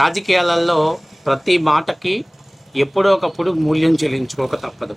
రాజకీయాలలో ప్రతి మాటకి ఎప్పుడో ఒకప్పుడు మూల్యం చెల్లించుకోక తప్పదు.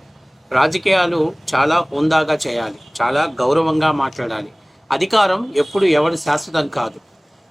రాజకీయాలు చాలా హుందాగా చేయాలి చాలా గౌరవంగా మాట్లాడాలి. అధికారం ఎప్పుడు ఎవడు శాశ్వతం కాదు.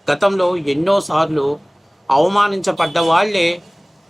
గతంలో ఎన్నోసార్లు అవమానించబడ్డ వాళ్ళే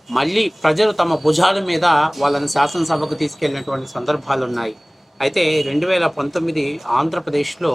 మళ్ళీ ప్రజలు తమ భుజాల మీద వాళ్ళని శాసనసభకు తీసుకెళ్ళినటువంటి సందర్భాలు ఉన్నాయి అయితే రెండు వేల పంతొమ్మిది ఆంధ్రప్రదేశ్లో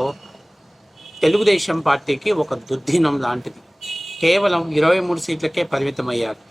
తెలుగుదేశం పార్టీకి ఒక దుర్దినం లాంటిది. కేవలం ఇరవై మూడు సీట్లకే పరిమితమయ్యారు.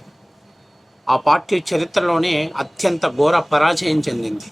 ఆ పార్టీ చరిత్రలోనే అత్యంత ఘోర పరాజయం చెందింది.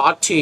పార్టీ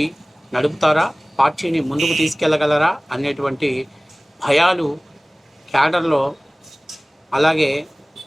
నడుపుతారా? పార్టీని ముందుకు తీసుకెళ్ళగలరా అనేటువంటి భయాలు క్యాడర్లో అలాగే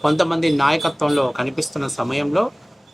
కొంతమంది నాయకత్వంలో కనిపిస్తున్న సమయంలో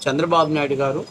చంద్రబాబు నాయుడు గారు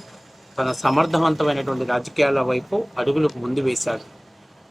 తన సమర్థవంతమైనటువంటి రాజకీయాల వైపు అడుగులకు ముందు వేశారు.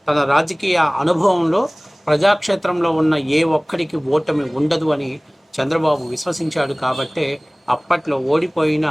తన రాజకీయ అనుభవంలో ప్రజాక్షేత్రంలో ఉన్న ఏ ఒక్కడికి ఓటమి ఉండదు అని చంద్రబాబు విశ్వసించాడు కాబట్టే అప్పట్లో ఓడిపోయిన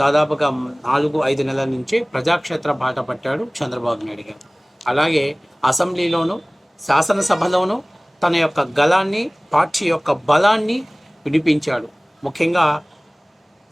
దాదాపుగా నాలుగు ఐదు నెలల నుంచి ప్రజాక్షేత్ర బాట పట్టాడు చంద్రబాబు నాయుడు గారు. అలాగే అసెంబ్లీలోను శాసనసభలోనూ తన యొక్క గలాన్ని పార్టీ యొక్క బలాన్ని వినిపించాడు. ముఖ్యంగా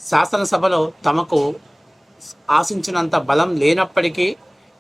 శాసనసభలో తమకు ఆశించినంత బలం లేనప్పటికీ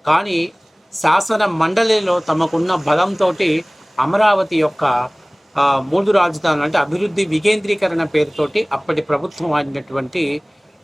కానీ శాసన మండలిలో తమకున్న బలంతో అమరావతి యొక్క మూడు రాజధానులు అంటే అభివృద్ధి వికేంద్రీకరణ పేరుతోటి అప్పటి ప్రభుత్వం ఆడినటువంటి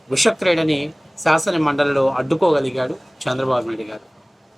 విషక్రీడని శాసన మండలిలో అడ్డుకోగలిగాడు చంద్రబాబు నాయుడు గారు.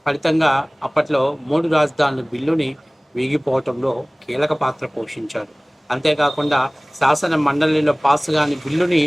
ఫలితంగా అప్పట్లో మూడు రాజధానుల బిల్లుని వీగిపోవటంలో కీలక పాత్ర పోషించాడు. అంతేకాకుండా శాసన మండలిలో పాస్ కాని బిల్లుని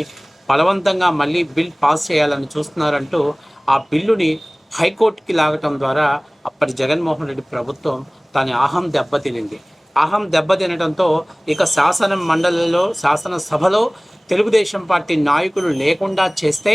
బలవంతంగా మళ్ళీ బిల్ పాస్ చేయాలని చూస్తున్నారంటూ ఆ బిల్లుని హైకోర్టుకి లాగటం ద్వారా అప్పటి జగన్మోహన్ రెడ్డి ప్రభుత్వం తన అహం దెబ్బతినింది. అహం దెబ్బతినడంతో ఇక శాసన మండలిలో శాసనసభలో తెలుగుదేశం పార్టీ నాయకులు లేకుండా చేస్తే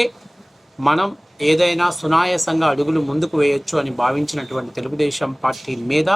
మనం ఏదైనా సునాయాసంగా అడుగులు ముందుకు వేయొచ్చు అని భావించినటువంటి తెలుగుదేశం పార్టీ మీద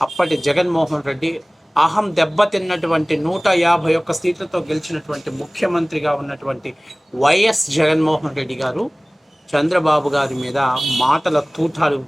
అప్పటి జగన్మోహన్ రెడ్డి అహం దెబ్బతిన్నటువంటి నూట యాభై ఒక్క సీట్లతో గెలిచినటువంటి ముఖ్యమంత్రిగా ఉన్నటువంటి వైఎస్ జగన్మోహన్ రెడ్డి గారు చంద్రబాబు గారి మీద మాటల తూటాలు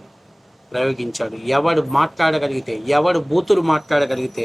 ప్రయోగించాడు. ఎవడు మాట్లాడగలిగితే ఎవడు బూతులు మాట్లాడగలిగితే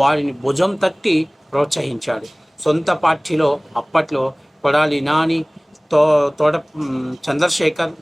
వారిని భుజం తట్టి ప్రోత్సహించాడు. సొంత పార్టీలో అప్పట్లో కొడాలి నాని తో తోట చంద్రశేఖర్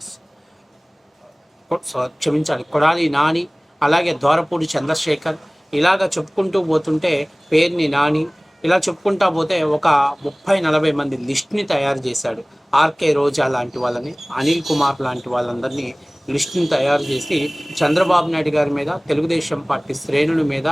క్షమించాలి కొడాలి నాని అలాగే దోరపూడి చంద్రశేఖర్ ఇలాగ చెప్పుకుంటూ పోతుంటే పేరుని నాని ఇలా చెప్పుకుంటా పోతే ఒక ముప్పై నలభై మంది లిస్ట్ని తయారు చేశాడు. ఆర్కే రోజా లాంటి వాళ్ళని అనిల్ కుమార్ లాంటి వాళ్ళందరినీ లిస్ట్ని తయారు చేసి చంద్రబాబు నాయుడు గారి మీద తెలుగుదేశం పార్టీ శ్రేణుల మీద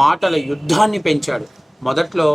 మాటల యుద్ధాన్ని పెంచాడు. మొదట్లో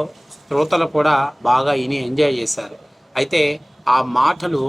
శ్రోతలు కూడా బాగా ఇని ఎంజాయ్ చేశారు. అయితే ఆ మాటలు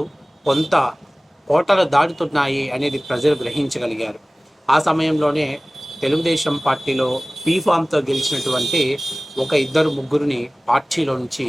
కొంత కోటలు దాటుతున్నాయి అనేది ప్రజలు గ్రహించగలిగారు. ఆ సమయంలోనే తెలుగుదేశం పార్టీలో పీఫామ్తో గెలిచినటువంటి ఒక ఇద్దరు ముగ్గురిని పార్టీలో నుంచి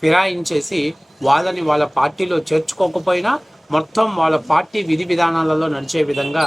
ఫిరాయించేసి వాళ్ళని వాళ్ళ పార్టీలో చేర్చుకోకపోయినా మొత్తం వాళ్ళ పార్టీ విధి విధానాలలో నడిచే విధంగా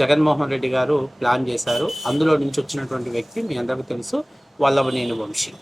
జగన్మోహన్ రెడ్డి గారు ప్లాన్ చేశారు. అందులో నుంచి వచ్చినటువంటి వ్యక్తి మీ అందరికీ తెలుసు వల్లభనేని వంశీ.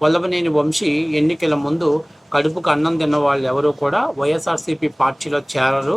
వల్లభనేని వంశీ ఎన్నికల ముందు కడుపుకు అన్నం తిన్న వాళ్ళు ఎవరు కూడా వైఎస్ఆర్సీపీ పార్టీలో చేరరు.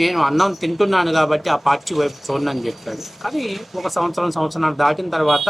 నేను అన్నం తింటున్నాను కాబట్టి ఆ పార్టీ వైపు చూడనని చెప్పాడు. కానీ ఒక సంవత్సరం సంవత్సరాలు దాటిన తర్వాత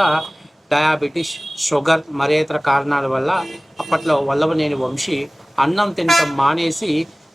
డయాబెటీస్ షుగర్ మరేతర కారణాల వల్ల అప్పట్లో వల్లభనేని వంశీ అన్నం తినటం మానేసి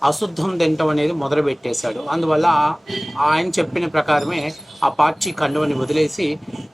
అశుద్ధం తినటం అనేది మొదలుపెట్టేశాడు. అందువల్ల ఆయన చెప్పిన ప్రకారమే ఆ పార్టీ కండువని వదిలేసి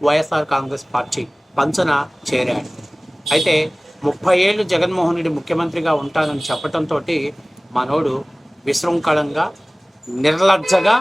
వైఎస్ఆర్ కాంగ్రెస్ పార్టీ పంచన చేరాడు. అయితే ముప్పై ఏళ్ళు జగన్మోహన్ రెడ్డి ముఖ్యమంత్రిగా ఉంటానని చెప్పడంతో మనోడు విశృంఖలంగా నిర్లజ్జగా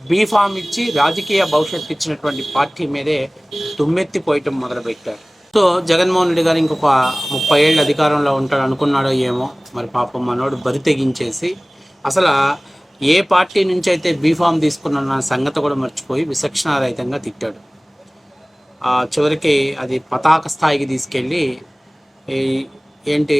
బీఫామ్ ఇచ్చి రాజకీయ భవిష్యత్తు ఇచ్చినటువంటి పార్టీ మీదే తుమ్మెత్తిపోయటం మొదలుపెట్టారు. సో జగన్మోహన్ రెడ్డి గారు ఇంకొక ముప్పై ఏళ్ళు అధికారంలో ఉంటాడు అనుకున్నాడో ఏమో మరి పాపం మనోడు బరి తెగించేసి అసలు ఏ పార్టీ నుంచి అయితే బీఫామ్ తీసుకున్న సంగతి కూడా మర్చిపోయి విచక్షణారహితంగా తిట్టాడు. ఆ చివరికి అది పతాక స్థాయికి తీసుకెళ్ళి ఏంటి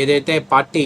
ఏదైతే పార్టీ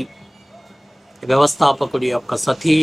వ్యవస్థాపకుడి యొక్క సతీ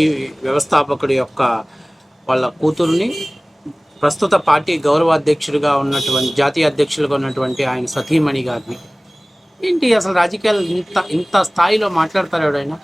వ్యవస్థాపకుడి యొక్క వాళ్ళ కూతుర్ని ప్రస్తుత పార్టీ గౌరవ అధ్యక్షుడిగా ఉన్నటువంటి జాతీయ అధ్యక్షులుగా ఉన్నటువంటి ఆయన సతీమణి గారిని. ఏంటి అసలు రాజకీయాలు ఇంత ఇంత స్థాయిలో మాట్లాడతారా ఎవడైనా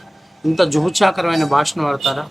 ఇంత జుహుచాకరమైన భాషను వాడతారా?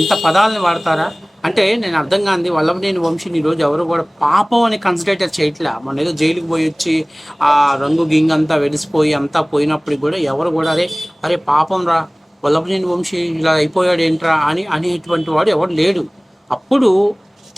ఇంత పదాలను వాడతారా? అంటే నేను అర్థం కాంది వల్లభనేని వంశీని ఈరోజు ఎవరు కూడా పాపం అని కన్సిడర్ చేయట్లే. మన ఏదో జైలుకి పోయి వచ్చి ఆ రంగు గింగ్ అంతా వెలిసిపోయి అంతా పోయినప్పుడు కూడా ఎవరు కూడా అరే అరే పాపం రా వల్లభనేని వంశీ ఇలా అయిపోయాడు ఏంట్రా అని అనేటువంటి వాడు ఎవడు లేడు. అప్పుడు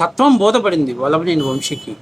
తత్వం బోధపడింది వల్లభనేని వంశీకి.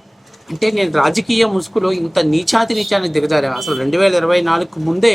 అంటే నేను రాజకీయ ముసుగులో ఇంత నీచాతి నీచాన్ని దిగజారా అసలు రెండు వేల ఇరవై నాలుగు ముందే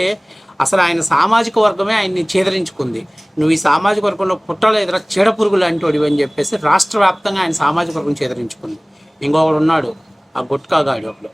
అసలు ఆయన సామాజిక వర్గమే ఆయన్ని ఛేదరించుకుంది నువ్వు ఈ సామాజిక వర్గంలో పుట్టలేదురా చీడ పురుగు లాంటి వాడివి అని చెప్పేసి రాష్ట్ర వ్యాప్తంగా ఆయన సామాజిక వర్గం ఛేదరించుకుంది ఇంకొకడు ఉన్నాడు ఆ గుట్కాగాడు ఒకడు.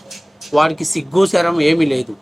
వాడికి సిగ్గు శరం ఏమీ లేదు.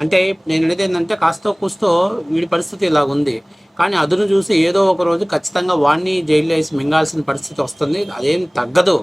అంటే నేను అనేది ఏంటంటే కాస్తో కూస్తో వీడి పరిస్థితి ఇలా ఉంది. కానీ అదును చూసి ఏదో ఒక రోజు ఖచ్చితంగా వాడిని జైల్లో వేసి మింగాల్సిన పరిస్థితి వస్తుంది. అదేం తగ్గదు.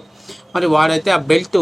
మరి వాడైతే ఆ బెల్ట్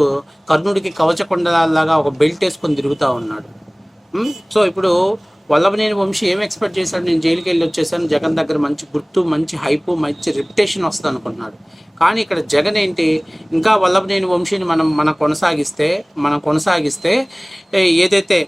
కర్ణుడికి కవచకుండలాగా ఒక బెల్ట్ వేసుకొని తిరుగుతూ ఉన్నాడు. సో ఇప్పుడు వల్లభనేని వంశీ ఏం ఎక్స్పెక్ట్ చేశాడు? నేను జైలుకి వెళ్ళి వచ్చేసాను. జగన్ దగ్గర మంచి గుర్తు మంచి హైపు మంచి రెప్యుటేషన్ వస్తుంది అనుకుంటున్నాడు కానీ ఇక్కడ జగన్ ఏంటి? ఇంకా వల్లభనేని వంశీని మనం మనం కొనసాగిస్తే మనం కొనసాగిస్తే ఏదైతే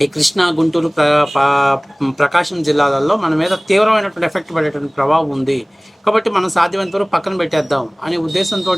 ఈ కృష్ణా గుంటూరు ప్రకాశం జిల్లాలలో మన మీద తీవ్రమైనటువంటి ఎఫెక్ట్ పడేటువంటి ప్రభావం ఉంది. కాబట్టి మనం సాధ్యమైనంత వరకు పక్కన పెట్టేద్దాం అనే ఉద్దేశంతో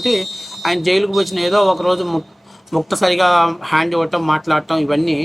ఆయన జైలుకు వచ్చిన ఏదో ఒక రోజు ము- ముక్తసరిగా హ్యాండ్ ఇవ్వటం మాట్లాడటం ఇవన్నీ.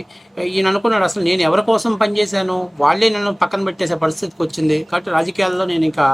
ఈయన అనుకున్నాడు అసలు నేను ఎవరి కోసం పనిచేశాను వాళ్ళే నన్ను పక్కన పెట్టేసే పరిస్థితికి వచ్చింది. కాబట్టి రాజకీయాల్లో నేను ఇంకా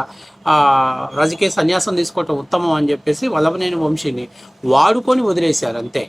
రాజకీయ సన్యాసం తీసుకోవటం ఉత్తమం అని చెప్పేసి వల్లభనేని వంశీని వాడుకొని వదిలేశారు అంతే.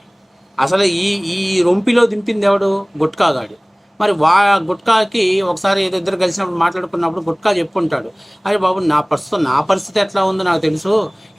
అసలు ఈ ఈ రొంపిలో దింపింది ఎవడు? గుట్కాగాడు మరి వా గుట్కాకి ఒకసారి ఏదో ఇద్దరు కలిసినప్పుడు మాట్లాడుకున్నప్పుడు గుట్కా చెప్పుంటాడు. అరే బాబు నా ప్రస్తుతం నా పరిస్థితి ఎట్లా ఉందో నాకు తెలుసు.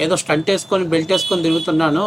ఏదో స్టంట్ వేసుకొని బెల్ట్ వేసుకొని తిరుగుతున్నాను.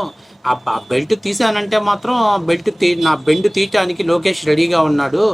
ఆ బెల్ట్ తీసానంటే మాత్రం బెల్ట్ తీ నా బెండ్ తీయటానికి లోకేష్ రెడీగా ఉన్నాడు.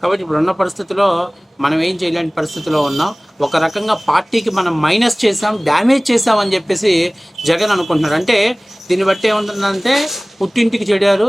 కాబట్టి ఇప్పుడున్న పరిస్థితిలో మనం ఏం చేయలేని పరిస్థితిలో ఉన్నాం. ఒక రకంగా పార్టీకి మనం మైనస్ చేసాం డ్యామేజ్ చేసాం అని చెప్పేసి జగన్ అనుకుంటున్నాడు అంటే దీన్ని బట్టి ఏముంటుందంటే పుట్టింటికి చెడారు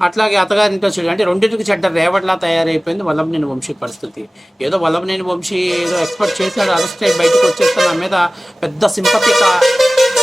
అట్లాగే అత్తగారింట్లో చెడు అంటే రెండింటికి చెడ్డ రేవట్లా తయారైపోయింది వల్లభనేని వంశీ పరిస్థితి. ఏదో వల్లభనేని వంశీ ఏదో ఎక్స్పర్ట్ చేశాడు అరెస్ట్ అయ్యి బయటకు వచ్చేస్తే నా మీద పెద్ద సింపతి కా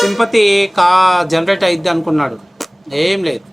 సింపతి కా జనరేట్ అయింది అనుకున్నాడు. ఏం లేదు.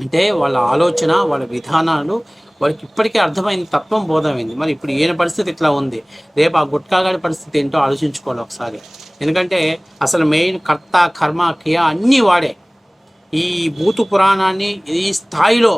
అంటే వాళ్ళ ఆలోచన వాళ్ళ విధానాలు వాళ్ళకి ఇప్పటికే అర్థమైంది తత్వం బోధమైంది. మరి ఇప్పుడు ఈయన పరిస్థితి ఇట్లా ఉంది. రేపు ఆ గుట్కాగాడి పరిస్థితి ఏంటో ఆలోచించుకోవాలి ఒకసారి. ఎందుకంటే అసలు మెయిన్ కర్త కర్మ క్రియ అన్నీ వాడే. ఈ భూతు పురాణాన్ని ఈ స్థాయిలో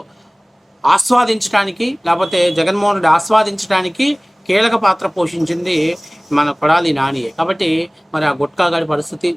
ఆస్వాదించడానికి లేకపోతే జగన్మోహన్ రెడ్డి ఆస్వాదించడానికి కీలక పాత్ర పోషించింది మన కొడాలి నానియే. కాబట్టి మరి ఆ గుట్కాగాడి పరిస్థితి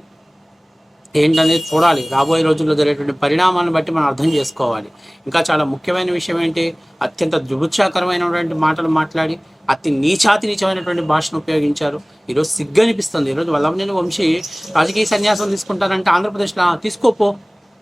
ఏంటనేది చూడాలి. రాబోయే రోజుల్లో జరిగేటువంటి పరిణామాలను బట్టి మనం అర్థం చేసుకోవాలి. ఇంకా చాలా ముఖ్యమైన విషయం ఏంటి? అత్యంత దురుత్సాహకరమైనటువంటి మాటలు మాట్లాడి అతి నీచాతి నీచమైనటువంటి భాషను ఉపయోగించారు. ఈరోజు సిగ్గు అనిపిస్తుంది. ఈరోజు వల్లభనేని వంశీ రాజకీయ సన్యాసం తీసుకుంటారంటే ఆంధ్రప్రదేశ్లో తీసుకోపో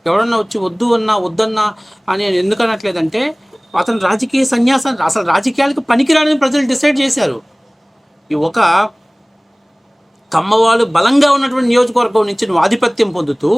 ఎవడన్నా వచ్చి వద్దు అన్నా వద్దన్నా అని నేను ఎందుకు అనట్లేదంటే అతను రాజకీయ సన్యాసం అసలు రాజకీయాలకు పనికిరాని ప్రజలు డిసైడ్ చేశారు. ఈ ఒక కమ్మవాళ్ళు బలంగా ఉన్నటువంటి నియోజకవర్గం నుంచి నువ్వు ఆధిపత్యం పొందుతూ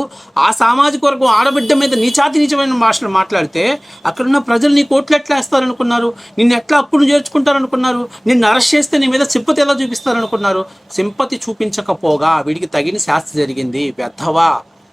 ఆ సామాజిక వర్గం ఆడబిడ్డ మీద నీచాతి నీచమైన భాషలు మాట్లాడితే అక్కడున్న ప్రజలు నీ కోట్లు ఎట్లా వేస్తారనుకున్నారు? నిన్ను ఎట్లా అప్పుడు చేర్చుకుంటారనుకున్నారు? నిన్ను అరెస్ట్ చేస్తే నీ మీద సింపతి ఎలా చూపిస్తారనుకున్నారు? సింపతి చూపించకపోగా వీడికి తగిన శాస్త్ర జరిగింది వ్యర్థవా?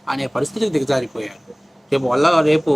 అనే పరిస్థితికి దిగజారిపోయారు. రేపు వల్ల రేపు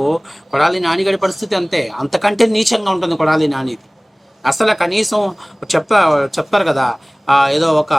కొడాలి నానిగడి పరిస్థితి అంతే. అంతకంటే నీచంగా ఉంటుంది కొడాలి నానిది. అసలు కనీసం చెప్తా చెప్తారు కదా ఏదో ఒక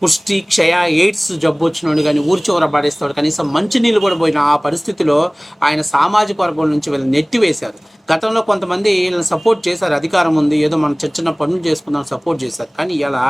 కుష్టి క్షయ ఎయిడ్స్ జబ్బు వచ్చినోడు కానీ ఊరి చివర పడేస్తాడు కనీసం మంచినీళ్ళు కూడా పోయిన ఆ పరిస్థితిలో ఆయన సామాజిక వర్గం నుంచి వీళ్ళని నెట్టివేశారు. గతంలో కొంతమంది వీళ్ళని సపోర్ట్ చేశారు. అధికారం ఉంది ఏదో మనం చిన్న చిన్న పనులు చేసుకుందాం సపోర్ట్ చేశారు. కానీ ఇలా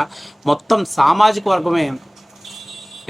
మొత్తం సామాజిక వర్గమే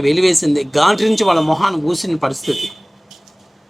వెలివేసింది. గాండ్రించి వాళ్ళ మొహాన్ని ఊసిన పరిస్థితి.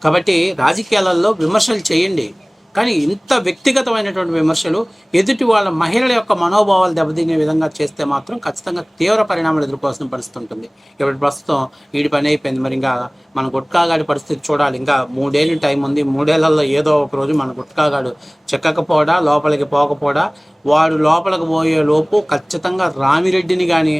కాబట్టి రాజకీయాలలో విమర్శలు చేయండి. కానీ ఇంత వ్యక్తిగతమైనటువంటి విమర్శలు ఎదుటి వాళ్ళ మహిళల యొక్క మనోభావాలు దెబ్బతినే విధంగా చేస్తే మాత్రం ఖచ్చితంగా తీవ్ర పరిణామాలు ఎదుర్కోవాల్సిన పరిస్థితి ఉంటుంది. ఇప్పుడు ప్రస్తుతం వీడి పని అయిపోయింది. మరి ఇంకా మన గుట్కాగాడి పరిస్థితి చూడాలి. ఇంకా మూడేళ్ళు టైం ఉంది. మూడేళ్ళలో ఏదో ఒక రోజు మన గుట్కాగాడు చెక్కకపోవడా లోపలికి పోకపోడా వాడు లోపలికి పోయే లోపు ఖచ్చితంగా రామిరెడ్డిని కానీ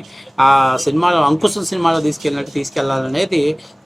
ఆ సినిమాలో అంకుశం సినిమాలో తీసుకెళ్ళినట్టు తీసుకెళ్ళాలనేది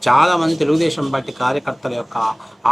చాలామంది తెలుగుదేశం పార్టీ కార్యకర్తల యొక్క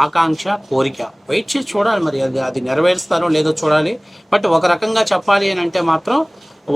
ఆకాంక్ష కోరిక. వెయిట్ చేసి చూడాలి మరి అది అది నెరవేరుస్తారో లేదో చూడాలి. బట్ ఒక రకంగా చెప్పాలి అని అంటే మాత్రం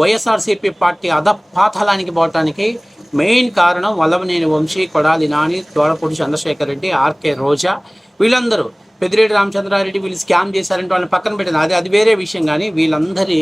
వైఎస్ఆర్సీపీ పార్టీ అధపాతలానికి పోవటానికి మెయిన్ కారణం వల్లభనేని వంశీ కొడాలి నాని తోడపూడి చంద్రశేఖర్ రెడ్డి ఆర్కే రోజా. వీళ్ళందరూ పెద్దిరెడ్డి రామచంద్రారెడ్డి వీళ్ళు స్కామ్ చేశారంటే వాళ్ళని పక్కన పెట్టింది. అది అది వేరే విషయం కానీ వీళ్ళందరి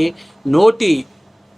నోటి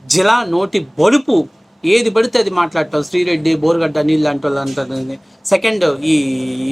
జిలా నోటి బలుపు ఏది పడితే అది మాట్లాడటం శ్రీరెడ్డి బోరుగడ్డ నీళ్ళు లాంటి వాళ్ళంతా సెకండ్ ఈ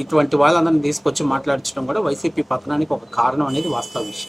ఇటువంటి వాళ్ళందరినీ తీసుకొచ్చి మాట్లాడించడం కూడా వైసీపీ పతనానికి ఒక కారణం అనేది వాస్తవ విషయం.